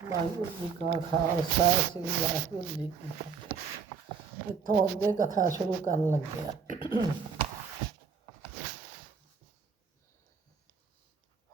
ਵਾਹਿਗੁਰੂ ਜੀ ਕਾ ਖਾਲਸਾ, ਸ੍ਰੀ ਵਾਹਿਗੁਰੂ ਜੀ ਕੀ ਫਤਿਹ। ਇੱਥੋਂ ਅੱਗੇ ਕਥਾ ਸ਼ੁਰੂ ਕਰਨ ਲੱਗੇ ਆ।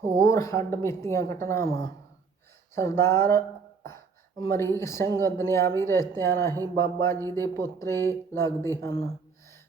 ਹੋਰ ਹੱਡ ਬੀਤੀਆਂ ਘਟਨਾਵਾਂ। ਸਰਦਾਰ ਅਮਰੀਕ ਸਿੰਘ ਦੁਨਿਆਵੀ ਰਿਸ਼ਤਿਆਂ ਰਾਹੀਂ ਬਾਬਾ ਜੀ ਦੇ ਪੁੱਤਰੇ ਲੱਗਦੇ ਹਨ,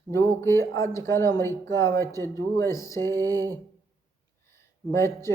ਜੋ ਕਿ ਅੱਜ ਕੱਲ੍ਹ ਅਮਰੀਕਾ ਵਿੱਚ ਯੂ ਐਸ ਏ ਵਿੱਚ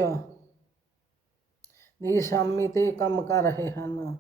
ਦੀ ਸਾਮੀ ਤੇ ਕੰਮ ਕਰ ਰਹੇ ਹਨ।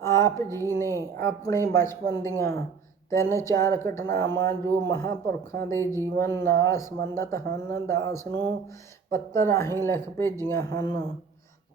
ਆਪ ਜੀ ਨੇ ਆਪਣੇ ਬਚਪਨ ਦੀਆਂ ਤਿੰਨ ਚਾਰ ਘਟਨਾਵਾਂ ਜੋ ਮਹਾਂਪੁਰਖਾਂ ਦੇ ਜੀਵਨ ਨਾਲ ਸੰਬੰਧਿਤ ਹਨ, ਦਾਸ ਨੂੰ ਪੱਤਰ ਰਾਹੀਂ ਲਿਖ ਭੇਜੀਆਂ ਹਨ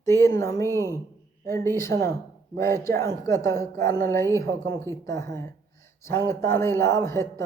ਤੇ ਨਵੀਂ ਐਡੀਸ਼ਨ ਵਿੱਚ ਅੰਕਿਤ ਕਰਨ ਲਈ ਹੁਕਮ ਕੀਤਾ ਹੈ। ਸੰਗਤਾਂ ਦੇ ਲਾਭ ਹਿੱਤ।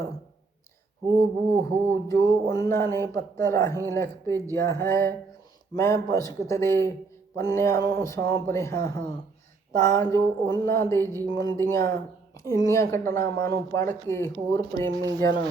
ਹੂ ਬੂ ਹੂ, ਜੋ ਉਹਨਾਂ ਨੇ ਪੱਤਰ ਰਾਹੀਂ ਲਿਖ ਭੇਜਿਆ ਹੈ, ਮੈਂ ਪੁਸਤਕ ਦੇ ਪੰਨਿਆਂ ਨੂੰ ਸੌਂਪ ਰਿਹਾ ਹਾਂ, ਤਾਂ ਜੋ ਉਹਨਾਂ ਦੇ ਜੀਵਨ ਦੀਆਂ ਇੰਨੀਆਂ ਘਟਨਾਵਾਂ ਨੂੰ ਪੜ੍ਹ ਕੇ ਹੋਰ ਪ੍ਰੇਮੀ ਜਨ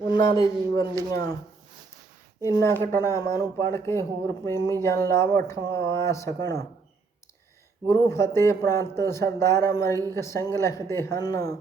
ਉਹਨਾਂ ਦੇ ਜੀਵਨ ਦੀਆਂ ਇਨ੍ਹਾਂ ਘਟਨਾਵਾਂ ਨੂੰ ਪੜ੍ਹ ਕੇ ਹੋਰ ਪ੍ਰੇਮੀ ਜਨ ਲਾਭ ਉਠਾ ਸਕਣ। ਗੁਰੂ ਫਤਿਹ ਪ੍ਰੰਤ ਸਰਦਾਰ ਅਮਰੀਕ ਸਿੰਘ ਲਿਖਦੇ ਹਨ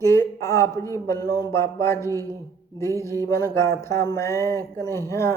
ਕਿ ਆਪ ਜੀ ਵੱਲੋਂ ਬਾਬਾ ਜੀ ਦੀ ਜੀਵਨ ਗਾਥਾ ਮੈਂ ਕਨਿਆ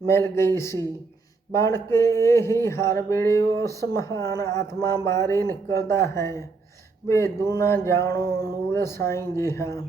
ਮਿਲ ਗਈ ਸੀ। ਬਣ ਕੇ ਇਹ ਹੀ ਹਰ ਵੇਲੇ ਉਸ ਮਹਾਨ ਆਤਮਾ ਬਾਰੇ ਨਿਕਲਦਾ ਹੈ। ਭੇਦੂ ਨਾ ਜਾਣੋ ਮੂਲ ਸਾਈਂ ਜਿਹਾ।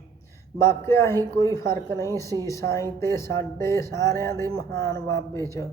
ਵਾਕਿਆ ਹੀ ਕੋਈ ਫ਼ਰਕ ਨਹੀਂ ਸੀ ਸਾਈਂ ਤੇ ਸਾਡੇ ਸਾਰਿਆਂ ਦੇ ਮਹਾਨ ਬਾਬੇ 'ਚ।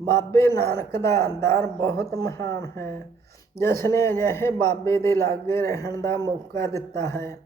ਬਾਬੇ ਨਾਨਕ ਦਾ ਦਰ ਬਹੁਤ ਮਹਾਨ ਹੈ। ਜਿਸ ਨੇ ਅਜਿਹੇ ਬਾਬੇ ਦੇ ਲਾਗੇ ਰਹਿਣ ਦਾ ਮੌਕਾ ਦਿੱਤਾ ਹੈ।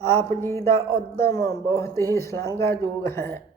ਆਪ ਜੀ ਦਾ ਉਦਮ ਬਹੁਤ ਹੀ ਸ਼ਲਾਘਾਯੋਗ ਹੈ।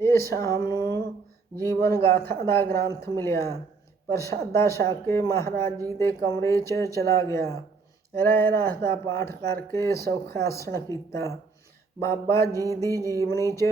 ਇਹ ਸ਼ਾਮ ਨੂੰ ਜੀਵਨ ਗਾਥਾ ਦਾ ਗ੍ਰੰਥ ਮਿਲਿਆ। ਪ੍ਰਸ਼ਾਦਾ ਛਕ ਕੇ ਮਹਾਰਾਜ ਜੀ ਦੇ ਕਮਰੇ 'ਚ ਚਲਾ ਗਿਆ। ਰਹਿ ਰਸ ਦਾ ਪਾਠ ਕਰਕੇ ਸੁਖ ਆਸਣ ਕੀਤਾ। ਬਾਬਾ ਜੀ ਦੀ ਜੀਵਨੀ 'ਚ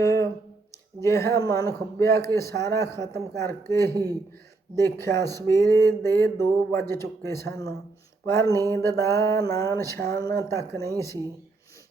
ਜਿਹਾ ਮਨ ਖੁੱਬਿਆ ਕਿ ਸਾਰਾ ਖਤਮ ਕਰਕੇ ਹੀ ਦੇਖਿਆ ਸਵੇਰੇ ਦੇ 2 ਵੱਜ ਚੁੱਕੇ ਸਨ, ਪਰ ਨੀਂਦ ਦਾ ਨਾਂ ਨਿਸ਼ਾਨ ਤੱਕ ਨਹੀਂ ਸੀ।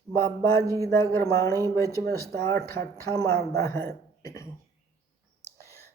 ਬਾਬਾ ਜੀ ਦਾ ਗੁਰਬਾਣੀ ਵਿੱਚ ਵਿਸਤਾਰ ਠਾਠਾ ਮਾਰਦਾ ਹੈ।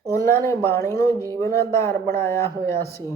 ਉਹਨਾਂ ਨੇ ਬਾਣੀ ਨੂੰ ਜੀਵਨ ਆਧਾਰ ਬਣਾਇਆ ਹੋਇਆ ਸੀ।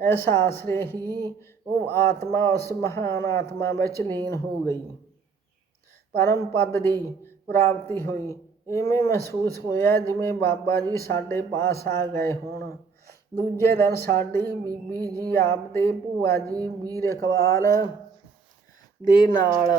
ਇਸ ਆਸਰੇ ਹੀ ਉਹ ਆਤਮਾ ਉਸ ਮਹਾਨ ਆਤਮਾ ਵਿੱਚ ਲੀਨ ਹੋ ਗਈ। ਪਰਮ ਪਦ ਦੀ ਪ੍ਰਾਪਤੀ ਹੋਈ। ਇਵੇਂ ਮਹਿਸੂਸ ਹੋਇਆ ਜਿਵੇਂ ਬਾਬਾ ਜੀ ਸਾਡੇ ਪਾਸ ਆ ਗਏ ਹੋਣ। ਦੂਜੇ ਦਿਨ ਸਾਡੀ ਬੀਬੀ ਜੀ ਆਪ ਦੇ ਭੂਆ ਜੀ ਵੀਰ ਇਕਬਾਲ ਦੇ ਨਾਲ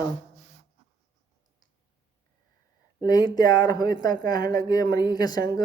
ਲਈ ਤਿਆਰ ਹੋਏ ਤਾਂ ਕਹਿਣ ਲੱਗੇ, ਅਮਰੀਕ ਸਿੰਘ,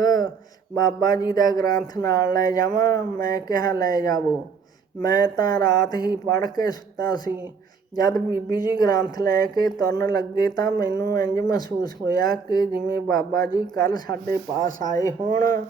ਬਾਬਾ ਜੀ ਦਾ ਗ੍ਰੰਥ ਨਾਲ ਲੈ ਜਾਵਾਂ, ਮੈਂ ਕਿਹਾ ਲੈ ਜਾਵੋ। ਮੈਂ ਤਾਂ ਰਾਤ ਹੀ ਪੜ੍ਹ ਕੇ ਸੁੱਤਾ ਸੀ। ਜਦ ਬੀਬੀ ਜੀ ਗ੍ਰੰਥ ਲੈ ਕੇ ਤੁਰਨ ਲੱਗੇ ਤਾਂ ਮੈਨੂੰ ਇੰਜ ਮਹਿਸੂਸ ਹੋਇਆ ਕਿ ਜਿਵੇਂ ਬਾਬਾ ਜੀ ਕੱਲ ਸਾਡੇ ਪਾਸ ਆਏ ਹੋਣ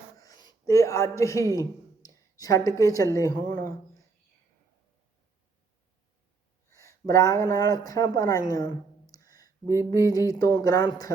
ਤੇ ਅੱਜ ਹੀ ਛੱਡ ਕੇ ਚੱਲੇ ਹੋਣ। ਬਰਾਗ ਨਾਲ ਅੱਖਾਂ ਭਰ ਆਈਆਂ। ਬੀਬੀ ਜੀ ਤੋਂ ਗ੍ਰੰਥ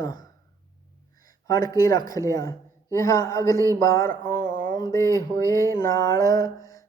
ਫੜ ਕੇ ਰੱਖ ਲਿਆ। ਕਿਹਾ ਅਗਲੀ ਵਾਰ ਆਉਂਦੇ ਹੋਏ ਨਾਲ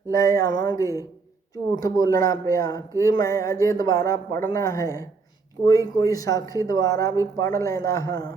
ਲੈ ਆਵਾਂਗੇ। ਝੂਠ ਬੋਲਣਾ ਪਿਆ ਕਿ ਮੈਂ ਅਜੇ ਦੁਬਾਰਾ ਪੜ੍ਹਨਾ ਹੈ। ਕੋਈ ਕੋਈ ਸਾਖੀ ਦੁਬਾਰਾ ਵੀ ਪੜ੍ਹ ਲੈਂਦਾ ਹਾਂ।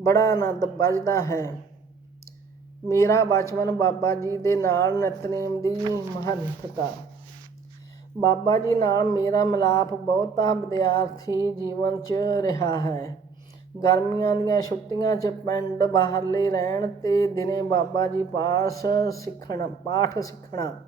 ਬੜਾ ਆਨੰਦ ਵੱਜਦਾ ਹੈ। ਮੇਰਾ ਬਚਪਨ ਬਾਬਾ ਜੀ ਦੇ ਨਾਲ ਨਿਤਨੇਮ ਦੀ ਮਹੱਤਤਾ ਬਾਬਾ ਜੀ ਨਾਲ ਮੇਰਾ ਮਿਲਾਪ ਬਹੁਤਾ ਵਿਦਿਆਰਥੀ ਜੀਵਨ 'ਚ ਰਿਹਾ ਹੈ। ਗਰਮੀਆਂ ਦੀਆਂ ਛੁੱਟੀਆਂ 'ਚ ਪਿੰਡ ਬਾਹਰਲੇ ਰਹਿਣ ਤੇ ਦਿਨੇ ਬਾਬਾ ਜੀ ਪਾਸ ਸਿੱਖਣ, ਪਾਠ ਸਿੱਖਣਾ।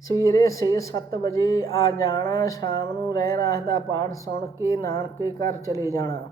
ਸਵੇਰੇ 6-7 ਵਜੇ ਆ ਜਾਣਾ, ਸ਼ਾਮ ਨੂੰ ਰਹਿ ਰਾਸ ਦਾ ਪਾਠ ਸੁਣ ਕੇ ਨਾਨਕੇ ਘਰ ਚਲੇ ਜਾਣਾ।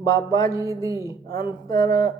ਬਾਬਾ ਜੀ ਦੀ ਅੰਤਰ,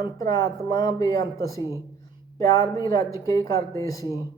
ਅੰਤਰਾਤਮਾ ਬੇਅੰਤ ਸੀ, ਪਿਆਰ ਵੀ ਰੱਜ ਕੇ ਕਰਦੇ ਸੀ।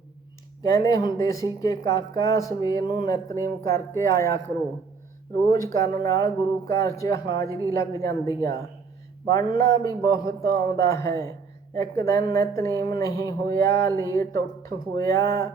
ਕਹਿੰਦੇ ਹੁੰਦੇ ਸੀ ਕਿ, ਕਾਕਾ, ਸਵੇਰ ਨੂੰ ਨਿਤਨੇਮ ਕਰਕੇ ਆਇਆ ਕਰੋ। ਰੋਜ਼ ਕਰਨ ਨਾਲ ਗੁਰੂ ਘਰ 'ਚ ਹਾਜ਼ਰੀ ਲੱਗ ਜਾਂਦੀ ਆ। ਪੜ੍ਹਨਾ ਵੀ ਬਹੁਤ ਆਉਂਦਾ ਹੈ। ਇੱਕ ਦਿਨ ਨਿਤਨੇਮ ਨਹੀਂ ਹੋਇਆ, ਲੇਟ ਉੱਠ ਹੋਇਆ।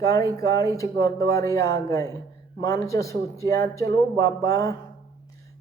ਕਾਲੀ ਕਾਲੀ 'ਚ ਗੁਰਦੁਆਰੇ ਆ ਗਏ। ਮਨ 'ਚ ਸੋਚਿਆ, ਚਲੋ ਬਾਬਾ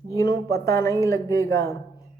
ਜੀ ਨੂੰ ਪਤਾ ਨਹੀਂ ਲੱਗੇਗਾ।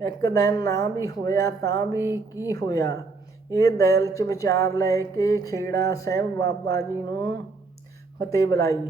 ਇੱਕ ਦਿਨ ਨਾ ਵੀ ਹੋਇਆ ਤਾਂ ਵੀ ਕੀ ਹੋਇਆ? ਇਹ ਦਿਲ 'ਚ ਵਿਚਾਰ ਲੈ ਕੇ ਖੇੜਾ ਸਾਹਿਬ ਬਾਬਾ ਜੀ ਨੂੰ ਫਤਿਹ ਬੁਲਾਈ।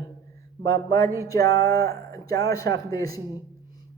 ਬਾਬਾ ਜੀ ਚਾਹ ਚਾਹ ਛਕਦੇ ਸੀ।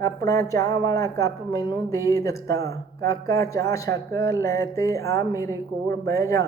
ਆਪਣਾ ਚਾਹ ਵਾਲਾ ਕੱਪ ਮੈਨੂੰ ਦੇ ਦਿੱਤਾ। ਕਾਕਾ, ਚਾਹ ਛਕ, ਲੈ ਤੇ ਆ ਮੇਰੇ ਕੋਲ ਬਹਿ ਜਾ।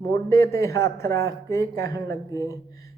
ਮੋਢੇ ਤੇ ਹੱਥ ਰੱਖ ਕੇ ਕਹਿਣ ਲੱਗੇ,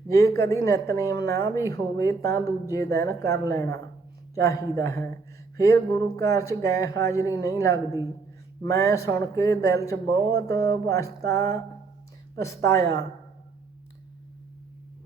ਜੇ ਕਦੀ ਨਿਤਨੇਮ ਨਾ ਵੀ ਹੋਵੇ ਤਾਂ ਦੂਜੇ ਦਿਨ ਕਰ ਲੈਣਾ ਚਾਹੀਦਾ ਹੈ। ਫਿਰ ਗੁਰੂ ਘਰ 'ਚ ਗਏ, ਹਾਜ਼ਰੀ ਨਹੀਂ ਲੱਗਦੀ। ਮੈਂ ਸੁਣ ਕੇ ਦਿਲ 'ਚ ਬਹੁਤ ਪਛਤਾ ਪਛਤਾਇਆ।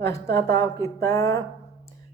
ਪਛਤਾਤਾਪ ਕੀਤਾ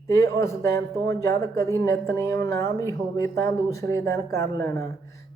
ਤੇ ਉਸ ਦਿਨ ਤੋਂ ਜਦ ਕਦੀ ਨਿਤਨੇਮ ਨਾ ਵੀ ਹੋਵੇ ਤਾਂ ਦੂਸਰੇ ਦਿਨ ਕਰ ਲੈਣਾ।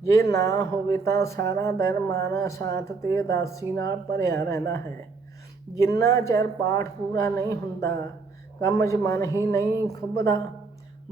ਜੇ ਨਾ ਹੋਵੇ ਤਾਂ ਸਾਰਾ ਦਿਨ ਮਨ ਸ਼ਾਂਤ ਤੇ ਉਦਾਸੀ ਨਾਲ ਭਰਿਆ ਰਹਿੰਦਾ ਹੈ। ਜਿੰਨਾ ਚਿਰ ਪਾਠ ਪੂਰਾ ਨਹੀਂ ਹੁੰਦਾ, ਕੰਮ 'ਚ ਮਨ ਹੀ ਨਹੀਂ ਖੁੱਬਦਾ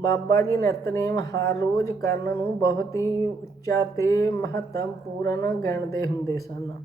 ਬਾਬਾ ਜੀ ਨਿਤਨੇਮ ਹਰ ਰੋਜ਼ ਕਰਨ ਨੂੰ ਬਹੁਤ ਹੀ ਉੱਚਾ ਤੇ ਮਹੱਤਵਪੂਰਨ ਗਿਣਦੇ ਹੁੰਦੇ ਸਨ।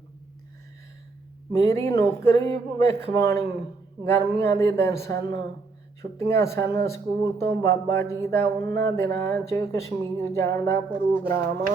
ਮੇਰੀ ਨੌਕਰੀ ਭਵਿੱਖਬਾਣੀ ਗਰਮੀਆਂ ਦੇ ਦਿਨ ਸਨ, ਛੁੱਟੀਆਂ ਸਨ, ਸਕੂਲ ਤੋਂ ਬਾਬਾ ਜੀ ਦਾ ਉਹਨਾਂ ਦਿਨਾਂ 'ਚ ਕਸ਼ਮੀਰ ਜਾਣ ਦਾ ਪ੍ਰੋਗਰਾਮ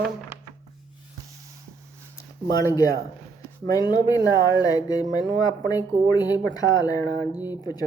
ਬਣ ਗਿਆ। ਮੈਨੂੰ ਵੀ ਨਾਲ ਲੈ ਗਏ, ਮੈਨੂੰ ਆਪਣੇ ਕੋਲ ਹੀ ਬਿਠਾ ਲੈਣਾ ਜੀਪ 'ਚ।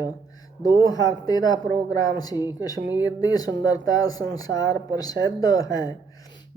ਦੋ ਹਫ਼ਤੇ ਦਾ ਪ੍ਰੋਗਰਾਮ ਸੀ, ਕਸ਼ਮੀਰ ਦੀ ਸੁੰਦਰਤਾ ਸੰਸਾਰ ਪ੍ਰਸਿੱਧ ਹੈ।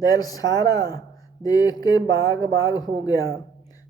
ਦਿਲ ਸਾਰਾ ਦੇਖ ਕੇ ਬਾਗ-ਬਾਗ ਹੋ ਗਿਆ।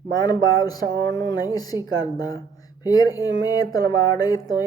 ਮਨ ਵਾਪਸ ਆਉਣ ਨੂੰ ਨਹੀਂ ਸੀ ਕਰਦਾ। ਫਿਰ ਇਵੇਂ ਤਲਵਾੜੇ ਤੋਂ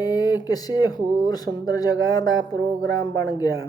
ਕਿਸੇ ਹੋਰ ਸੁੰਦਰ ਜਗ੍ਹਾ ਦਾ ਪ੍ਰੋਗਰਾਮ ਬਣ ਗਿਆ।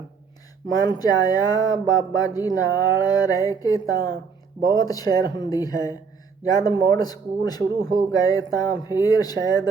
ਮਨ ਚ ਆਇਆ, ਬਾਬਾ ਜੀ ਨਾਲ ਰਹਿ ਕੇ ਤਾਂ ਬਹੁਤ ਸ਼ਹਿਰ ਹੁੰਦੀ ਹੈ। ਜਦ ਮੁੜ ਸਕੂਲ ਸ਼ੁਰੂ ਹੋ ਗਏ ਤਾਂ ਫਿਰ ਸ਼ਾਇਦ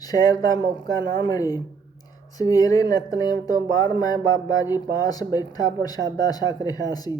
ਸ਼ਹਿਰ ਦਾ ਮੌਕਾ ਨਾ ਮਿਲੇ। ਸਵੇਰੇ ਨਿਤਨੇਮ ਤੋਂ ਬਾਅਦ ਮੈਂ ਬਾਬਾ ਜੀ ਪਾਸ ਬੈਠਾ ਪ੍ਰਸ਼ਾਦਾ ਛਕ ਰਿਹਾ ਸੀ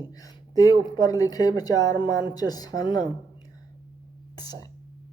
ਤੇ ਉੱਪਰ ਲਿਖੇ ਵਿਚਾਰ ਮਨ ਚ ਸਨ,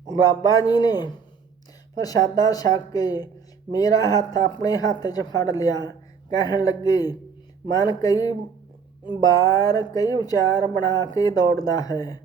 ਬਾਬਾ ਜੀ ਨੇ ਪ੍ਰਸ਼ਾਦਾ ਛਕ ਕੇ ਮੇਰਾ ਹੱਥ ਆਪਣੇ ਹੱਥ 'ਚ ਫੜ ਲਿਆ। ਕਹਿਣ ਲੱਗੇ, ਮਨ ਕਈ ਵਾਰ ਕਈ ਵਿਚਾਰ ਬਣਾ ਕੇ ਦੌੜਦਾ ਹੈ।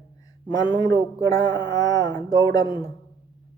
ਮਨ ਨੂੰ ਰੋਕਣਾ ਆ ਦੌੜਨ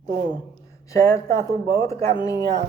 ਤੋਂ ਸ਼ਹਿਰ ਤਾਂ ਤੂੰ ਬਹੁਤ ਕਰਨੀ ਆ।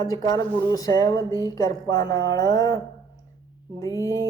ਅੱਜ ਕੱਲ ਗੁਰੂ ਸਾਹਿਬ ਦੀ ਕਿਰਪਾ ਨਾਲ ਦੀ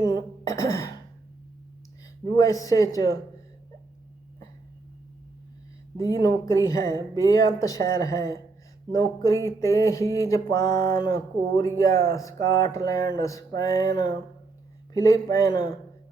ਯੂ ਐਸ ਏ ਚ ਦੀ ਨੌਕਰੀ ਹੈ, ਬੇਅੰਤ ਸ਼ਹਿਰ ਹੈ। ਨੌਕਰੀ ਤੇ ਹੀ Japan, Korea, Scotland, Spain Philippine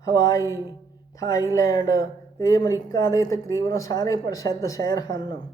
Hawaii, Thailand ਤੇ ਅਮਰੀਕਾ ਦੇ ਤਕਰੀਬਨ ਸਾਰੇ ਪ੍ਰਸਿੱਧ ਸ਼ਹਿਰ ਹਨ।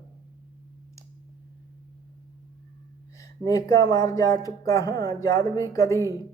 ਨੇਕਾ ਵਾਰ ਜਾ ਚੁੱਕਾ ਹਾਂ, ਜਦ ਵੀ ਕਦੀ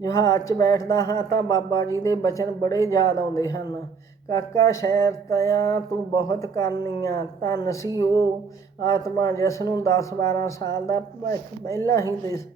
ਜਹਾਜ਼ 'ਚ ਬੈਠਦਾ ਹਾਂ ਤਾਂ ਬਾਬਾ ਜੀ ਦੇ ਬਚਨ ਬੜੇ ਯਾਦ ਆਉਂਦੇ ਹਨ। ਕਾਕਾ ਸ਼ਹਿਰ ਤਿਆ ਤੂੰ ਬਹੁਤ ਕਰਨੀ ਆ ਧੰਨ ਸੀ ਉਹ। ਆਤਮਾ ਜਿਸ ਨੂੰ 10 12 ਸਾਲ ਦਾ ਭਵਿੱਖ ਪਹਿਲਾਂ ਹੀ ਦਿਸ-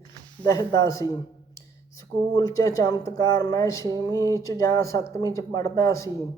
ਦਿਸਦਾ ਸੀ। ਸਕੂਲ 'ਚ ਚਮਤਕਾਰ ਮੈਂ 6ਵੀਂ 'ਚ ਜਾਂ 7ਵੀਂ 'ਚ ਪੜ੍ਹਦਾ ਸੀ।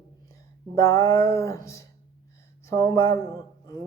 ਦਾ ਸੋਮਵਾਰ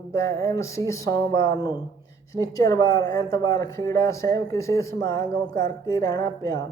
ਦਿਨ ਸੀ ਸੋਮਵਾਰ ਨੂੰ। ਸ਼ਨੀਚਰਵਾਰ ਐਤਵਾਰ ਖੇੜਾ ਸਾਹਿਬ ਕਿਸੇ ਸਮਾਗਮ ਕਰਕੇ ਰਹਿਣਾ ਪਿਆ।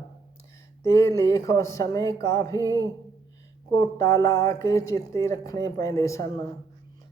ਤੇ ਲੇਖ ਉਸ ਸਮੇਂ ਕਾਫੀ ਘੋਟਾ ਲਾ ਕੇ ਚੇਤੇ ਰੱਖਣੇ ਪੈਂਦੇ ਸਨ।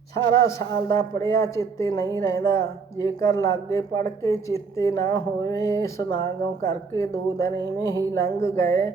ਸਾਰਾ ਸਾਲ ਦਾ ਪੜਿਆ ਚੇਤੇ ਨਹੀਂ ਰਹਿੰਦਾ। ਜੇਕਰ ਲਾਗੇ ਪੜ ਕੇ ਚੇਤੇ ਨਾ ਹੋਵੇ, ਸਮਾਗਮ ਕਰਕੇ ਦੋ ਦਿਨ ਇਵੇਂ ਹੀ ਲੰਘ ਗਏ,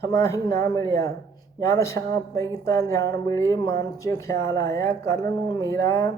ਸਮਾਂ ਹੀ ਨਾ ਮਿਲਿਆ। ਯਾਰ ਸ਼ਾਮ ਪਈ ਤਾਂ ਜਾਣ ਵੇਲੇ ਮਨ 'ਚ ਖਿਆਲ ਆਇਆ, ਕੱਲ ਨੂੰ ਮੇਰਾ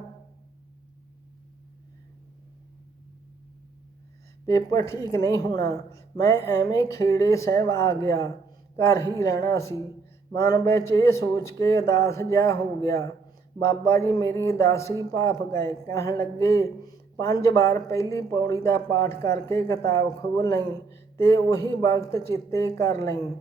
ਪੇਪਰ ਠੀਕ ਨਹੀਂ ਹੋਣਾ। ਮੈਂ ਐਵੇਂ ਖੇੜੇ ਸਾਹਿਬ ਆ ਗਿਆ। ਘਰ ਹੀ ਰਹਿਣਾ ਸੀ। ਮਨ ਵਿੱਚ ਇਹ ਸੋਚ ਕੇ ਉਦਾਸ ਜਿਹਾ ਹੋ ਗਿਆ। ਬਾਬਾ ਜੀ ਮੇਰੀ ਉਦਾਸੀ ਭਾਫ ਗਏ। ਕਹਿਣ ਲੱਗੇ, ਪੰਜ ਵਾਰ ਪਹਿਲੀ ਪੌੜੀ ਦਾ ਪਾਠ ਕਰਕੇ ਕਿਤਾਬ ਖੋਲ ਲਈ ਤੇ ਉਹੀ ਵਕਤ ਚਿੱਤੇ ਕਰ ਲਈ।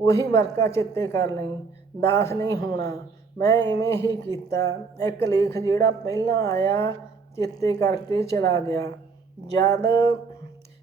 ਉਹੀ ਵਰਕਾ ਚਿੱਤੇ ਕਰ ਲਈ। ਦਾਸ ਨਹੀਂ ਹੋਣਾ। ਮੈਂ ਇਵੇਂ ਹੀ ਕੀਤਾ। ਇੱਕ ਲੇਖ ਜਿਹੜਾ ਪਹਿਲਾਂ ਆਇਆ, ਚਿੱਤੇ ਕਰਕੇ ਚਲਾ ਗਿਆ। ਜਦ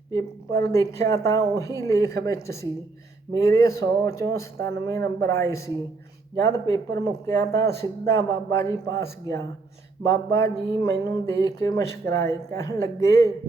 ਪੇਪਰ ਦੇਖਿਆ ਤਾਂ ਉਹੀ ਲੇਖ ਵਿੱਚ ਸੀ। ਮੇਰੇ 100 ਚੋਂ 97 ਨੰਬਰ ਆਏ ਸੀ। ਜਦ ਪੇਪਰ ਮੁੱਕਿਆ ਤਾਂ ਸਿੱਧਾ ਬਾਬਾ ਜੀ ਪਾਸ ਗਿਆ। ਬਾਬਾ ਜੀ ਮੈਨੂੰ ਦੇਖ ਕੇ ਮੁਸਕਰਾਏ, ਕਹਿਣ ਲੱਗੇ,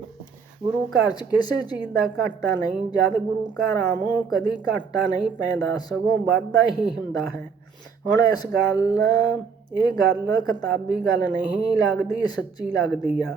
ਗੁਰੂ ਘਰ 'ਚ ਕਿਸੇ ਚੀਜ਼ ਦਾ ਘਾਟਾ ਨਹੀਂ। ਜਦ ਗੁਰੂ ਘਰ ਆਵੋ, ਕਦੀ ਘਾਟਾ ਨਹੀਂ ਪੈਂਦਾ, ਸਗੋਂ ਵਾਧਾ ਹੀ ਹੁੰਦਾ ਹੈ। ਹੁਣ ਇਸ ਗੱਲ, ਇਹ ਗੱਲ ਕਿਤਾਬੀ ਗੱਲ ਨਹੀਂ ਲੱਗਦੀ, ਸੱਚੀ ਲੱਗਦੀ ਆ।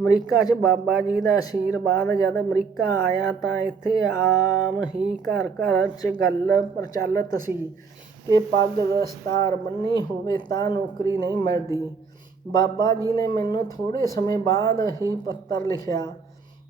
ਅਮਰੀਕਾ 'ਚ ਬਾਬਾ ਜੀ ਦਾ ਆਸ਼ੀਰਵਾਦ ਜਦ ਅਮਰੀਕਾ ਆਇਆ ਤਾਂ ਇੱਥੇ ਆਮ ਹੀ ਘਰ ਘਰ 'ਚ ਗੱਲ ਪ੍ਰਚਲਿਤ ਸੀ ਕਿ ਪੱਗ ਦਸਤਾਰ ਬੰਨੀ ਹੋਵੇ ਤਾਂ ਨੌਕਰੀ ਨਹੀਂ ਮਿਲਦੀ। ਬਾਬਾ ਜੀ ਨੇ ਮੈਨੂੰ ਥੋੜੇ ਸਮੇਂ ਬਾਅਦ ਹੀ ਪੱਤਰ ਲਿਖਿਆ।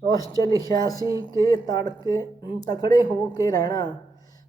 ਉਸ 'ਚ ਲਿਖਿਆ ਸੀ ਕਿ ਤੜਕੇ ਤਕੜੇ ਹੋ ਕੇ ਰਹਿਣਾ,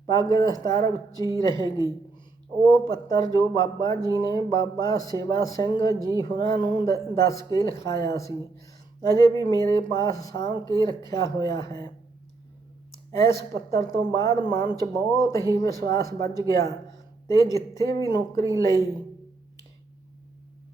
ਪੱਗ ਦਸਤਾਰ ਉੱਚੀ ਰਹੇਗੀ। ਉਹ ਪੱਤਰ ਜੋ ਬਾਬਾ ਜੀ ਨੇ ਬਾਬਾ ਸੇਵਾ ਸਿੰਘ ਜੀ ਹੁਣਾਂ ਨੂੰ ਦ- ਦੱਸ ਕੇ ਲਿਖਾਇਆ ਸੀ, ਅਜੇ ਵੀ ਮੇਰੇ ਪਾਸ ਸਾਂਭ ਕੇ ਰੱਖਿਆ ਹੋਇਆ ਹੈ। ਇਸ ਪੱਤਰ ਤੋਂ ਬਾਅਦ ਮਨ 'ਚ ਬਹੁਤ ਹੀ ਵਿਸ਼ਵਾਸ ਵੱਜ ਗਿਆ ਤੇ ਜਿੱਥੇ ਵੀ ਨੌਕਰੀ ਲਈ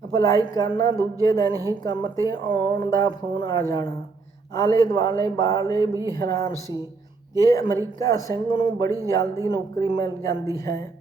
ਅਪਲਾਈ ਕਰਨਾ, ਦੂਜੇ ਦਿਨ ਹੀ ਕੰਮ ਤੇ ਆਉਣ ਦਾ ਫੋਨ ਆ ਜਾਣਾ। ਆਲੇ ਦੁਆਲੇ ਵਾਲੇ ਵੀ ਹੈਰਾਨ ਸੀ ਕਿ ਅਮਰੀਕਾ ਸਿੰਘ ਨੂੰ ਬੜੀ ਜਲਦੀ ਨੌਕਰੀ ਮਿਲ ਜਾਂਦੀ ਹੈ।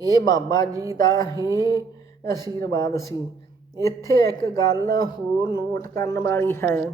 ਇਹ ਬਾਬਾ ਜੀ ਦਾ ਹੀ ਅਸ਼ੀਰਵਾਦ ਸੀ। ਇੱਥੇ ਇੱਕ ਗੱਲ ਹੋਰ ਨੋਟ ਕਰਨ ਵਾਲੀ ਹੈ।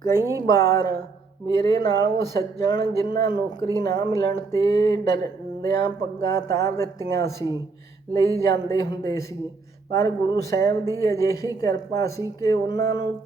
ਕਈ ਵਾਰ ਮੇਰੇ ਨਾਲ ਉਹ ਸੱਜਣ ਜਿਨ੍ਹਾਂ ਨੌਕਰੀ ਨਾ ਮਿਲਣ ਤੇ ਡਰਦਿਆਂ ਪੱਗਾਂ ਤਾਰ ਦਿੱਤੀਆਂ ਸੀ, ਲਈ ਜਾਂਦੇ ਹੁੰਦੇ ਸੀ। ਪਰ ਗੁਰੂ ਸਾਹਿਬ ਦੀ ਅਜਿਹੀ ਕਿਰਪਾ ਸੀ ਕਿ ਉਹਨਾਂ ਨੂੰ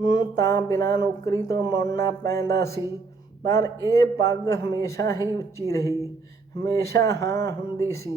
ਨੂੰ ਤਾਂ ਬਿਨਾਂ ਨੌਕਰੀ ਤੋਂ ਮੁੜਨਾ ਪੈਂਦਾ ਸੀ। ਪਰ ਇਹ ਪੱਗ ਹਮੇਸ਼ਾ ਹੀ ਉੱਚੀ ਰਹੀ ਹਮੇਸ਼ਾ ਹਾਂ ਹੁੰਦੀ ਸੀ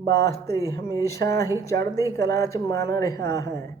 ਵਾਸਤੇ ਹਮੇਸ਼ਾ ਹੀ ਚੜ੍ਹਦੀ ਕਲਾ 'ਚ ਮਨ ਰਿਹਾ ਹੈ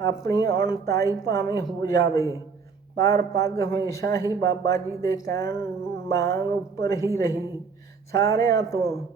ਆਪਣੀ ਅਣਤਾਈ ਭਾਵੇਂ ਹੋ ਜਾਵੇ ਪਰ ਪੱਗ ਹਮੇਸ਼ਾ ਹੀ ਬਾਬਾ ਜੀ ਦੇ ਕਹਿਣ ਵਾਂਗ ਉੱਪਰ ਹੀ ਰਹੀ ਸਾਰਿਆਂ ਤੋਂ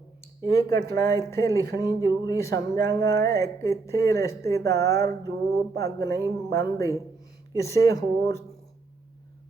ਇਹ ਘਟਨਾ ਇੱਥੇ ਲਿਖਣੀ ਜ਼ਰੂਰੀ ਸਮਝਾਂਗਾ ਇੱਕ ਇੱਥੇ ਰਿਸ਼ਤੇਦਾਰ ਜੋ ਪੱਗ ਨਹੀਂ ਬੰਨ੍ਹਦੇ ਕਿਸੇ ਹੋਰ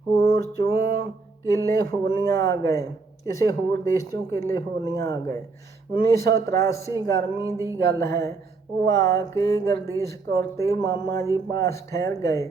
ਹੋਰ ਚੋਂ ਕੈਲੀਫੋਰਨੀਆ ਆ ਗਏ ਕਿਸੇ ਹੋਰ ਦੇਸ਼ ਚੋਂ ਕੈਲੀਫੋਰਨੀਆ ਆ ਗਏ 1983 ਗਰਮੀ ਦੀ ਗੱਲ ਹੈ ਉਹ ਆ ਕੇ ਗਰਦੀਸ਼ ਕੌਰ ਤੇ ਮਾਮਾ ਜੀ ਪਾਸ ਠਹਿਰ ਗਏ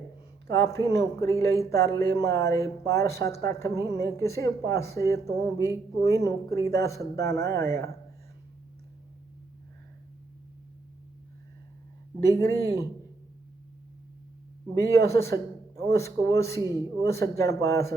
ਕਾਫੀ ਨੌਕਰੀ ਲਈ ਤਰਲੇ ਮਾਰੇ ਪਰ 7-8 ਮਹੀਨੇ ਕਿਸੇ ਪਾਸੇ ਤੋਂ ਵੀ ਕੋਈ ਨੌਕਰੀ ਦਾ ਸੱਦਾ ਨਾ ਆਇਆ ਡਿਗਰੀ ਵੀ ਉਸ ਸੱਜ- ਉਸ ਕੋਲ ਸੀ ਉਹ ਸੱਜਣ ਪਾਸ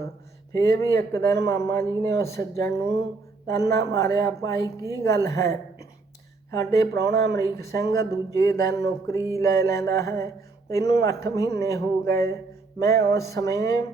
ਫੇਰ ਵੀ ਇੱਕ ਦਿਨ ਮਾਮਾ ਜੀ ਨੇ ਉਸ ਸੱਜਣ ਨੂੰ ਤਾਨਾ ਮਾਰਿਆ, ਭਾਈ ਕੀ ਗੱਲ ਹੈ? ਸਾਡੇ ਪ੍ਰਾਹੁਣਾ ਅਮਰੀਕ ਸਿੰਘ ਦੂਜੇ ਦਿਨ ਨੌਕਰੀ ਲੈ ਲੈਂਦਾ ਹੈ, ਤੈਨੂੰ 8 ਮਹੀਨੇ ਹੋ ਗਏ, ਮੈਂ ਉਸ ਸਮੇਂ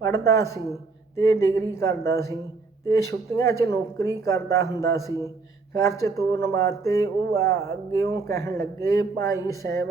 ਪੜ੍ਹਦਾ ਸੀ ਤੇ ਡਿਗਰੀ ਕਰਦਾ ਸੀ ਤੇ ਛੁੱਟੀਆਂ 'ਚ ਨੌਕਰੀ ਕਰਦਾ ਹੁੰਦਾ ਸੀ। ਖਰਚ ਤੋਰਨ ਵਾਸਤੇ ਉਹ ਆ- ਅੱਗਿਓਂ ਕਹਿਣ ਲੱਗੇ, ਭਾਈ ਸਾਹਿਬ,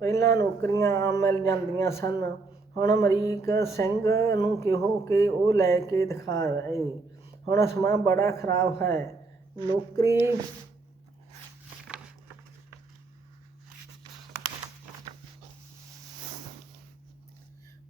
ਪਹਿਲਾਂ ਨੌਕਰੀਆਂ ਆਮ ਮਿਲ ਜਾਂਦੀਆਂ ਸਨ ਹੁਣ ਅਮਰੀਕ ਸਿੰਘ ਨੂੰ ਕਿਹੋ ਕਿ ਉਹ ਲੈ ਕੇ ਦਿਖਾ ਦਿਖਾਏ ਹੁਣ ਸਮਾਂ ਬੜਾ ਖਰਾਬ ਹੈ। ਨੌਕਰੀ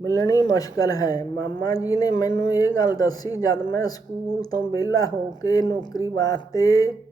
ਮਿਲਣੀ ਮੁਸ਼ਕਲ ਹੈ। ਮਾਮਾ ਜੀ ਨੇ ਮੈਨੂੰ ਇਹ ਗੱਲ ਦੱਸੀ, ਜਦ ਮੈਂ ਸਕੂਲ ਤੋਂ ਵਿਹਲਾ ਹੋ ਕੇ ਨੌਕਰੀ ਵਾਸਤੇ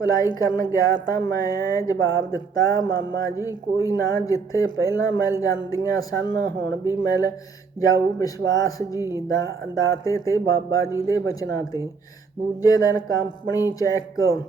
ਅਪਲਾਈ ਕਰਨ ਗਿਆ ਤਾਂ ਮੈਂ ਜਵਾਬ ਦਿੱਤਾ, ਮਾਮਾ ਜੀ, ਕੋਈ ਨਾ, ਜਿੱਥੇ ਪਹਿਲਾਂ ਮਿਲ ਜਾਂਦੀਆਂ ਸਨ, ਹੁਣ ਵੀ ਮਿਲ ਜਾਊ। ਵਿਸ਼ਵਾਸ ਜੀ ਦਾ, ਦਾਤੇ ਤੇ ਬਾਬਾ ਜੀ ਦੇ ਬਚਨਾਂ ਤੇ। ਦੂਜੇ ਦਿਨ ਕੰਪਨੀ ਚੈੱਕ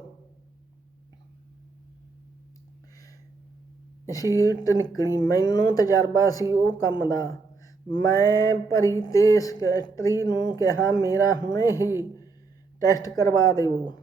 ਸ਼ੀਟ ਨਿਕਲੀ। ਮੈਨੂੰ ਤਜਰਬਾ ਸੀ ਉਹ ਕੰਮ ਦਾ। ਮੈਂ ਭਰੀ ਤੇ ਸੈਕਟਰੀ ਨੂੰ ਕਿਹਾ, ਮੇਰਾ ਹੁਣੇ ਹੀ ਟੈਸਟ ਕਰਵਾ ਦਿਓ।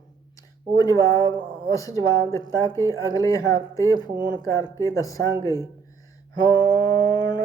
ਉਹ ਜਵਾਬ, ਉਸ ਜਵਾਬ ਦਿੱਤਾ ਕਿ ਅਗਲੇ ਹਫ਼ਤੇ ਫੋਨ ਕਰਕੇ ਦੱਸਾਂਗੇ। ਹੁਣ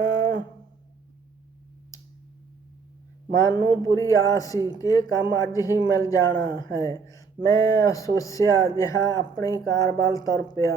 ਮਨ ਨੂੰ ਪੂਰੀ ਆਸ ਸੀ ਕਿ ਕੰਮ ਅੱਜ ਹੀ ਮਿਲ ਜਾਣਾ ਹੈ। ਮੈਂ ਸੋਚਿਆ, ਜਿਹਾ ਆਪਣੀ ਕਾਰ ਵੱਲ ਤੁਰ ਪਿਆ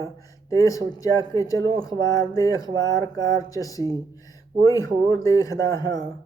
ਤੇ ਸੋਚਿਆ ਕਿ ਚਲੋ ਅਖਬਾਰ ਦੇ ਅਖਬਾਰ ਕਾਰ ਚ ਸੀ, ਕੋਈ ਹੋਰ ਦੇਖਦਾ ਹਾਂ।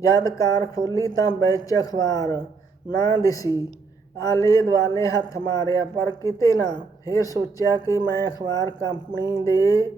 ਜਦ ਕਾਰ ਖੋਲੀ ਤਾਂ ਵਿੱਚ ਅਖਬਾਰ ਨਾ ਦਿਸੀ। ਆਲੇ ਦੁਆਲੇ ਹੱਥ ਮਾਰਿਆ, ਪਰ ਕਿਤੇ ਨਾ ਫਿਰ ਸੋਚਿਆ ਕਿ ਮੈਂ ਅਖਬਾਰ ਕੰਪਨੀ ਦੇ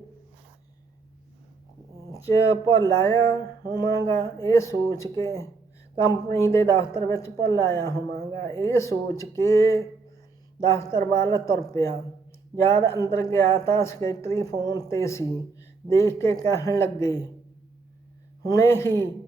ਚ ਭੁੱਲ ਆਇਆ ਹੋਵਾਂਗਾ। ਇਹ ਸੋਚ ਕੇ ਕੰਪਨੀ ਦੇ ਦਫ਼ਤਰ ਵਿੱਚ ਭੁੱਲ ਆਇਆ ਹੋਵਾਂਗਾ। ਇਹ ਸੋਚ ਕੇ ਦਫ਼ਤਰ ਵੱਲ ਤੁਰ ਪਿਆ। ਜਦ ਅੰਦਰ ਗਿਆ ਤਾਂ ਸੈਕਟਰੀ ਫੋਨ ਤੇ ਸੀ। ਦੇਖ ਕੇ ਕਹਿਣ ਲੱਗੇ, ਹੁਣੇ ਹੀ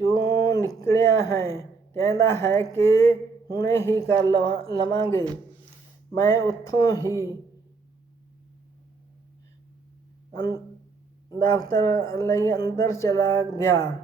ਚੋਂ ਨਿਕਲਿਆ ਹੈ? ਕਹਿੰਦਾ ਹੈ ਕਿ ਹੁਣੇ ਹੀ ਕਰ ਲਵਾਂ- ਲਵਾਂਗੇ। ਮੈਂ ਉੱਥੋਂ ਹੀ ਅੰ- ਦਫ਼ਤਰ ਲਈ ਅੰਦਰ ਚਲਾ ਗਿਆ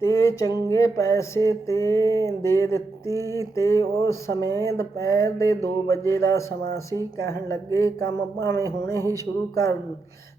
ਤੇ ਚੰਗੇ ਪੈਸੇ ਤੇ ਦੇ ਦਿੱਤੀ ਤੇ ਉਹ ਸਮੇਂ ਦੁਪਹਿਰ ਦੇ 2 ਵਜੇ ਦਾ ਸਮਾਂ ਸੀ। ਕਹਿਣ ਲੱਗੇ, ਕੰਮ ਭਾਵੇਂ ਹੁਣੇ ਹੀ ਸ਼ੁਰੂ ਕਰ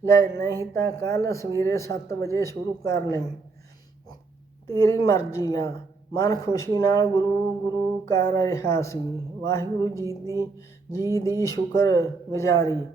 ਲੈ, ਨਹੀਂ ਤਾਂ ਕੱਲ ਸਵੇਰੇ 7 ਵਜੇ ਸ਼ੁਰੂ ਕਰ ਲਈ। ਤੇਰੀ ਮਰਜ਼ੀ ਆ। ਮਨ ਖੁਸ਼ੀ ਨਾਲ ਗੁਰੂ ਗੁਰੂ ਕਰ ਰਿਹਾ ਸੀ। ਵਾਹਿਗੁਰੂ ਜੀ ਦੀ ਜੀ ਦੀ ਸ਼ੁਕਰ ਗੁਜ਼ਾਰੀ।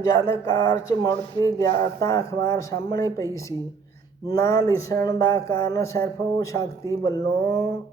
ਜਦ ਕਾਰ ਚ ਮੁੜ ਕੇ ਗਿਆ ਤਾਂ ਅਖਬਾਰ ਸਾਹਮਣੇ ਪਈ ਸੀ। ਨਾ ਲਿਸਣ ਦਾ ਕਾਰਨ, ਸਿਰਫ ਉਹ ਸ਼ਕਤੀ ਵੱਲੋਂ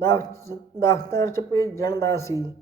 ਦਫ਼- ਦਫ਼ਤਰ 'ਚ ਭੇਜਣ ਦਾ ਸੀ।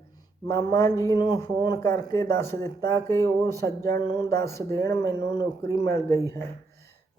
ਮਾਮਾ ਜੀ ਨੂੰ ਫੋਨ ਕਰਕੇ ਦੱਸ ਦਿੱਤਾ ਕਿ ਉਹ ਸੱਜਣ ਨੂੰ ਦੱਸ ਦੇਣ, ਮੈਨੂੰ ਨੌਕਰੀ ਮਿਲ ਗਈ ਹੈ।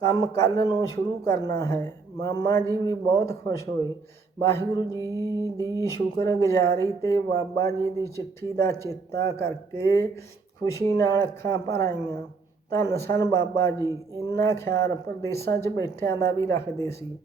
ਕੰਮ ਕੱਲ ਨੂੰ ਸ਼ੁਰੂ ਕਰਨਾ ਹੈ। ਮਾਮਾ ਜੀ ਵੀ ਬਹੁਤ ਖੁਸ਼ ਹੋਏ। ਵਾਹਿਗੁਰੂ ਜੀ ਦੀ ਸ਼ੁਕਰਗੁਜ਼ਾਰੀ ਤੇ ਬਾਬਾ ਜੀ ਦੀ ਚਿੱਠੀ ਦਾ ਚੇਤਾ ਕਰਕੇ ਖੁਸ਼ੀ ਨਾਲ ਅੱਖਾਂ ਭਰ ਆਈਆਂ। ਧੰਨ ਸਨ ਬਾਬਾ ਜੀ। ਇੰਨਾ ਖਿਆਲ ਪ੍ਰਦੇਸਾਂ 'ਚ ਬੈਠਿਆਂ ਦਾ ਵੀ ਰੱਖਦੇ ਸੀ।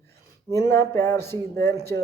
ਇੰਨਾ ਪਿਆਰ ਸੀ ਦਿਲ 'ਚ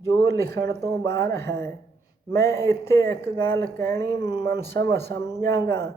ਜੋ ਲਿਖਣ ਤੋਂ ਬਾਹਰ ਹੈ। ਮੈਂ ਇੱਥੇ ਇੱਕ ਗੱਲ ਕਹਿਣੀ ਮਨਸਬ ਸਮਝਾਂਗਾ।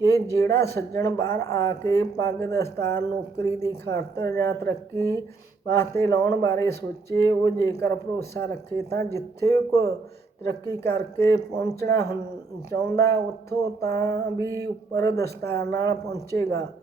ਕਿ ਜਿਹੜਾ ਸੱਜਣ ਬਾਹਰ ਆ ਕੇ ਪੱਗ ਦਸਤਾਰ ਨੌਕਰੀ ਦੀ ਖਾਤਰ ਜਾਂ ਤਰੱਕੀ ਵਾਸਤੇ ਲਾਉਣ ਬਾਰੇ ਸੋਚੇ, ਉਹ ਜੇਕਰ ਭਰੋਸਾ ਰੱਖੇ ਤਾਂ ਜਿੱਥੇ ਕੋ ਤਰੱਕੀ ਕਰਕੇ ਪਹੁੰਚਣਾ ਹੁੰ- ਚਾਹੁੰਦਾ, ਉੱਥੋਂ ਤਾਂ ਵੀ ਉੱਪਰ ਦਸਤਾਰ ਨਾਲ ਪਹੁੰਚੇਗਾ।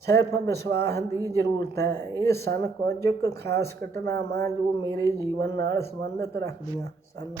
ਸਿਰਫ ਵਿਸ਼ਵਾਸ ਦੀ ਜ਼ਰੂਰਤ ਹੈ। ਇਹ ਸਨ ਕੁਝ ਕੁ ਖਾਸ ਘਟਨਾਵਾਂ ਜੋ ਮੇਰੇ ਜੀਵਨ ਨਾਲ ਸੰਬੰਧਿਤ ਰੱਖਦੀਆਂ ਸਨ।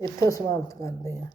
ਇੱਥੇ ਸਮਾਪਤ ਕਰਦੇ ਹਾਂ।